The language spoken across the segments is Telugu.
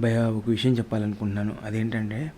భయ ఒక విషయం చెప్పాలనుకుంటున్నాను. అదేంటంటే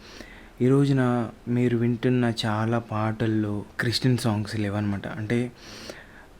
ఈ రోజున మీరు వింటున్న చాలా పాటల్లో క్రిస్టియన్ సాంగ్స్ లేవన్నమాట. అంటే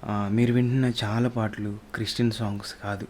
మీరు వింటున్న చాలా పాటలు క్రిస్టియన్ సాంగ్స్ కాదు.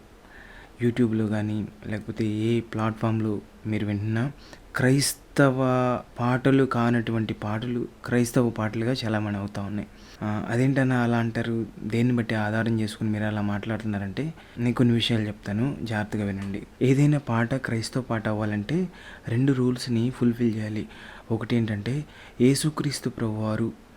యూట్యూబ్లో కానీ లేకపోతే ఏ ప్లాట్ఫామ్లో మీరు వింటున్న క్రైస్త క్రైస్తవ పాటలు కానటువంటి పాటలు క్రైస్తవ పాటలుగా చాలామంది అవుతా ఉన్నాయి. అదేంటన్నా అలా అంటారు? దేన్ని బట్టి ఆధారం చేసుకుని మీరు అలా మాట్లాడుతున్నారంటే నేను కొన్ని విషయాలు చెప్తాను. జాగ్రత్తగా వినండి. ఏదైనా పాట క్రైస్తవ పాట అవ్వాలంటే రెండు రూల్స్ని ఫుల్ఫిల్ చేయాలి. ఒకటి ఏంటంటే యేసుక్రీస్తు ప్రభువారు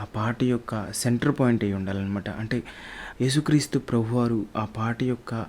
ఆ పాట యొక్క సెంటర్ పాయింట్ అయి ఉండాలన్నమాట. అంటే యేసుక్రీస్తు ప్రభువారు ఆ పాట యొక్క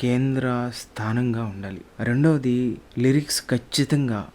కేంద్ర స్థానంగా ఉండాలి. రెండవది లిరిక్స్ ఖచ్చితంగా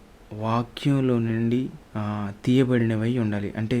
వాక్యంలో నుండి తీయబడినవై ఉండాలి. అంటే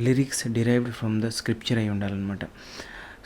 lyrics derived from the scripture అయి ఉండాలన్నమాట.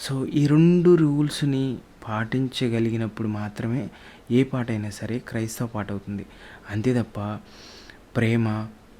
సో ఈ రెండు రూల్స్ని పాటించగలిగినప్పుడు మాత్రమే ఏ పాట అయినా సరే క్రైస్తవ పాట అవుతుంది. అంతే తప్ప ప్రేమ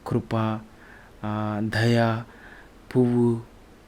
కృప దయ పువ్వు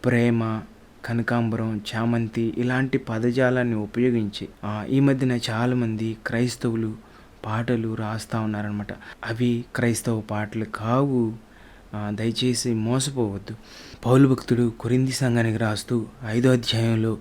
ప్రేమ కనకాంబరం చామంతి ఇలాంటి పదజాలాన్ని ఉపయోగించి ఈ మధ్యన చాలామంది క్రైస్తవులు పాటలు రాస్తూ ఉన్నారనమాట అవి క్రైస్తవ పాటలు కావు. దయచేసి మోసపోవద్దు. పౌలు భక్తుడు కొరింది సంఘానికి రాస్తూ ఐదో అధ్యాయంలో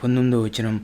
పంతొమ్మిదో వచనం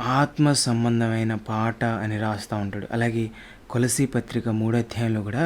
ఆత్మ సంబంధమైన పాట అని రాస్తూ ఉంటాడు. అలాగే కొలసి పత్రిక మూడో అధ్యాయంలో కూడా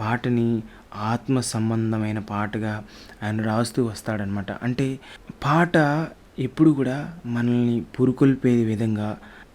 పాటని ఆత్మ సంబంధమైన పాటగా ఆయన రాస్తూ వస్తాడనమాట అంటే పాట ఎప్పుడు కూడా మనల్ని పురుకొల్పే విధంగా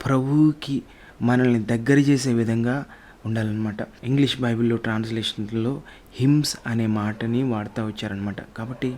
ప్రభువుకి మనల్ని దగ్గర చేసే విధంగా ఉండాలన్నమాట. ఇంగ్లీష్ బైబిల్లో ట్రాన్స్లేషన్లో హిమ్స్ అనే మాటని వాడుతూ వచ్చారనమాట కాబట్టి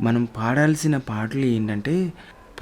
మనం పాడాల్సిన పాటలు ఏంటంటే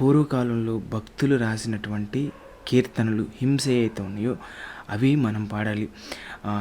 పూర్వకాలంలో భక్తులు రాసినటువంటి కీర్తనలు హింస అయితే ఉన్నాయో అవి మనం పాడాలి.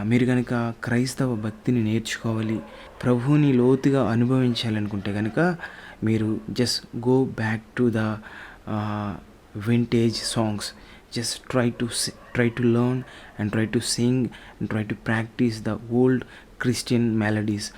మీరు కనుక క్రైస్తవ భక్తిని నేర్చుకోవాలి ప్రభువుని లోతుగా అనుభవించాలనుకుంటే కనుక మీరు just go back to the vintage songs. Just try to try to learn and try to sing and try to practise the old Christian melodies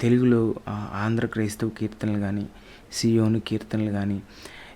తెలుగులో ఆంధ్ర క్రైస్తవ కీర్తనలు కానీ సియోను కీర్తనలు కానీ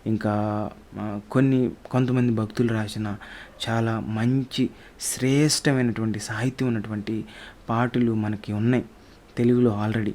ఇంకా కొన్ని కొంతమంది భక్తులు రాసిన చాలా మంచి శ్రేష్టమైనటువంటి సాహిత్యం ఉన్నటువంటి పాటలు మనకి ఉన్నాయి తెలుగులో ఆల్రెడీ.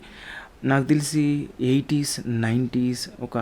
నాకు తెలిసి ఎయిటీస్ నైంటీస్ ఒక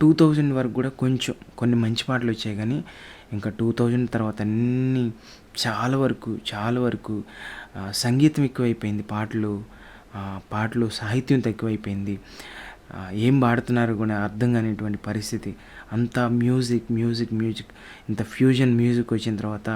టూ థౌజండ్ వరకు కూడా కొంచెం కొన్ని మంచి పాటలు వచ్చాయి కానీ ఇంకా టూ థౌజండ్ తర్వాత అన్నీ చాలా వరకు చాలా వరకు సంగీతం ఎక్కువైపోయింది పాటలు పాటలు సాహిత్యం తక్కువైపోయింది. ఏం పాడుతున్నారు కూడా అర్థం కానిటువంటి పరిస్థితి. అంతా మ్యూజిక్ మ్యూజిక్ మ్యూజిక్. ఇంత ఫ్యూజన్ మ్యూజిక్ వచ్చిన తర్వాత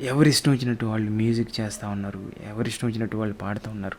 ఎవరి ఇష్టం వచ్చినట్టు వాళ్ళు మ్యూజిక్ చేస్తూ ఉన్నారు ఎవరి ఇష్టం వచ్చినట్టు వాళ్ళు పాడుతూ ఉన్నారు.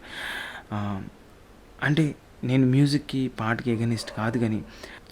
అంటే నేను మ్యూజిక్కి పాటకి ఎగనిస్ట్ కాదు కానీ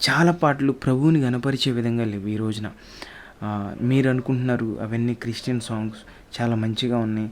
చాలా పాటలు ప్రభువుని గనపరిచే విధంగా లేవు ఈ రోజున. మీరు అనుకుంటున్నారు అవన్నీ క్రిస్టియన్ సాంగ్స్ చాలా మంచిగా ఉన్నాయి.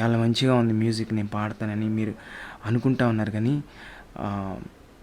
చాలా మంచిగా ఉంది మ్యూజిక్ నేను పాడతానని మీరు అనుకుంటా ఉన్నారు కానీ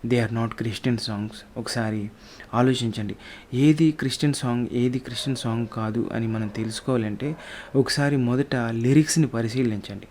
they are not Christian songs. ఒకసారి ఆలోచించండి. ఏది క్రిస్టియన్ సాంగ్ ఏది క్రిస్టియన్ సాంగ్ కాదు అని మనం తెలుసుకోవాలంటే ఒకసారి మొదట లిరిక్స్ని పరిశీలించండి.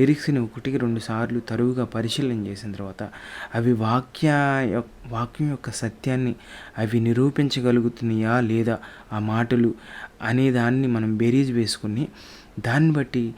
లిరిక్స్ని ఒకటికి రెండు సార్లు తరువుగా పరిశీలన చేసిన తర్వాత అవి వాక్య వాక్యం యొక్క సత్యాన్ని అవి నిరూపించగలుగుతున్నాయా లేదా ఆ మాటలు అనే దాన్ని మనం బేరీజ్ వేసుకుని దాన్ని బట్టి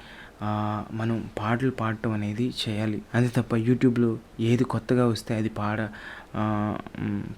మనం పాటలు పాడటం అనేది చేయాలి. అంతే తప్ప యూట్యూబ్లో ఏది కొత్తగా వస్తే అది పాడ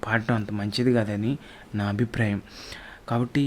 పాడటం అంత మంచిది కాదని నా అభిప్రాయం. కాబట్టి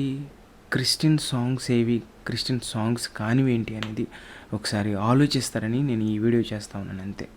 క్రిస్టియన్ సాంగ్స్ ఏవి క్రిస్టియన్ సాంగ్స్ కానివి ఏంటి అనేది ఒకసారి ఆలోచిస్తారని నేను ఈ వీడియో చేస్తా ఉన్నాను అంతే.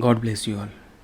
God bless you all.